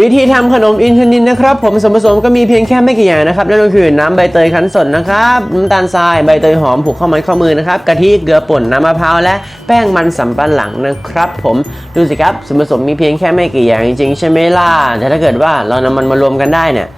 วิธีทำขนมอินทนินนะครับ ผมส่วนผสมก็มีเพียงแค่ไม่กี่อย่างนะครับนั่นก็คือน้ำใบเตยคั้นสดนะครับน้ำตาลทรายใบเตยหอมผูกข้อไม้ข้อมือนะครับกะทิเกลือป่นน้ำมะพร้าวและแป้งมันสำปะหลังนะครับ ผมดูสิครับส่วนผสมมีเพียงแค่ไม่กี่อย่างจริงๆใช่ไหมล่ะแต่ถ้าเกิดว่าเรานำมันมารวมกันได้เนี่ย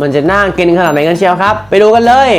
มันจะน่ากินขนาดไหนกันเชียวครับ ไปดูกันเลย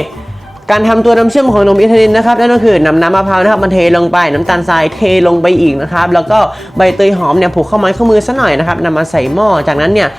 การทำตัวน้ำเชื่อมของนมอิตาลินนะครับนั่นก็คือนำน้ำมะพร้าวนะครับมาเทลงไปน้ำตาลทรายเทลงไปอีกนะครับแล้วก็ใบเตยหอมเนี่ยผูกข้อไม้ข้อมือซะหน่อยนะครับนำมาใส่หม้อจากนั้นเนี่ย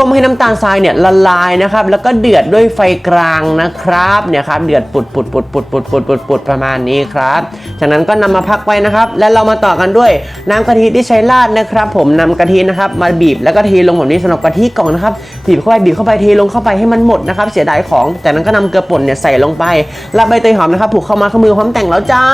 ต้มให้น้ำตาลทรายเนี่ยละลายนะครับ แล้วก็เดือดด้วยไฟกลางนะครับเนี่ยครับเดือดปุดปุดปุดปุดปุดปุดปุดปุดประมาณนี้ครับจากนั้นก็นำมาพักไว้นะครับ และเรามาต่อกันด้วยน้ำกะทิที่ใช้ราดนะครับ ผมนำกะทินะครับมาบีบแล้วก็เทลงแบบนี้สำหรับกะทิกล่องนะครับบีบเข้าไปบีบเข้าไปเทลงเข้าไปให้มันหมดนะครับ เสียดายของจากนั้นก็นำเกลือป่นเนี่ยใส่ลงไปแล้วใบเตยหอมนะครับผูกเข้ามาข้อมือพร้อมแต่งแล้วจ้า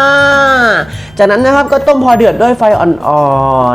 จากนั้นนะครับก็ต้มพอเดือดด้วยไฟอ่อ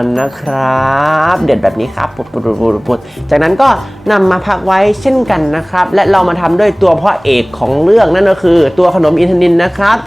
นๆนะครับ เดือดแบบนี้ครับปุดปุดปุดปุดปุดจากนั้นก็นำมาพักไว้เช่นกันนะครับ และเรามาทำด้วยตัวพ่อเอกของเรื่องนั่นก็คือ ตัวขนมอินทนินนะครับ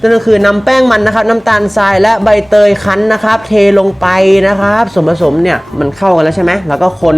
นั่นก็คือนำแป้งมันนะครับ น้ำตาลทรายและใบเตยคั้นนะครับ เทลงไปนะครับส่วนผสมเนี่ยมันเข้ากันแล้วใช่ไหมแล้วก็คน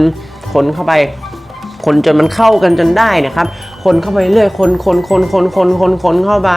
คนเข้าไป คนจนมันเข้ากันจนได้นะครับ คนเข้าไปเรื่อยคนคนคนคนคนคนคนเข้าไป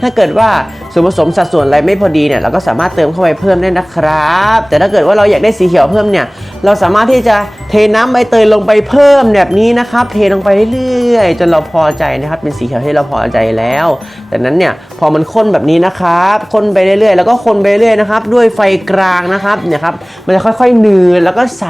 ถ้าเกิดว่าส่วนผสมสัดส่วนอะไรไม่พอดีเนี่ยเราก็สามารถเติมเข้าไปเพิ่มได้นะครับ แต่ถ้าเกิดว่าเราอยากได้สีเขียวเพิ่มเนี่ยเราสามารถที่จะเทน้ำใบเตยลงไปเพิ่มแบบนี้นะครับ เทลงไปเรื่อยๆจนเราพอใจนะครับ เป็นสีเขียวที่เราพอใจแล้ว แต่นั้นเนี่ยพอมันข้นแบบนี้นะครับข้นไปเรื่อยๆ แล้วก็คนไปเรื่อยๆนะครับ ด้วยไฟกลางนะครับเนี่ยครับมันจะค่อยๆเนืดแล้วก็ใส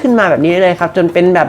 ขึ้นมาแบบนี้เลยครับ จนเป็นแบบ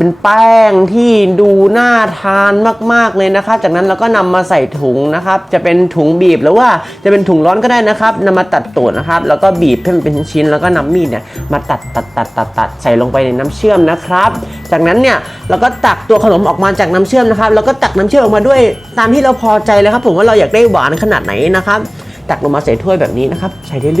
เป็นแป้งที่ดูน่าทานมากๆเลยนะครับจากนั้นเราก็นำมาใส่ถุงนะครับ จะเป็นถุงบีบหรือว่าจะเป็นถุงร้อนก็ได้นะครับนำมาตัดตูดนะครับ แล้วก็บีบให้มันเป็นชิ้นๆแล้วก็นำมีดเนี่ยมาตัดตัดตัดตัดตัดใส่ลงไปในน้ำเชื่อมนะครับ จากนั้นเนี่ยเราก็ตักตัวขนมออกมาจากน้ำเชื่อมนะครับแล้วก็ตักน้ำเชื่อมออกมาด้วยตามที่เราพอใจเลยครับ ผมว่าเราอยากได้หวานขนาดไหนนะครับ ตักลงมาใส่ถ้วยแบบนี้นะครับใส่เ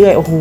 รื่อยๆโอ้โห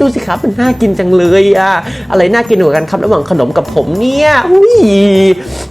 ดูสิครับมันน่ากินจังเลยอะอะไรน่ากินกว่ากันครับระหว่างขนมกับผมเนี่ยอุ้ย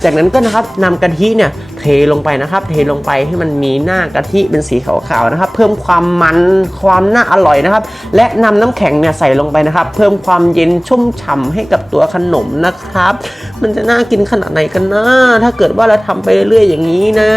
จากนั้นก็นะครับนำกะทิเนี่ยเทลงไปนะครับ เทลงไปให้มันมีหน้ากะทิเป็นสีขาวๆนะครับ เพิ่มความมันความน่าอร่อยนะครับ และนำน้ำแข็งเนี่ยใส่ลงไปนะครับ เพิ่มความเย็นชุ่มฉ่ำให้กับตัวขนมนะครับ มันจะน่ากินขนาดไหนกันนะถ้าเกิดว่าเราทำไปเรื่อยๆอย่างนี้นะ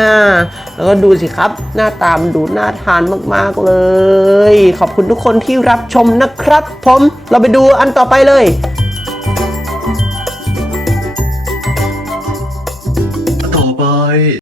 แล้วก็ดูสิครับ หน้าตามดูน่าทานมากๆเลย ขอบคุณทุกคนที่รับชมนะครับ ผมเราไปดูอันต่อไปเลย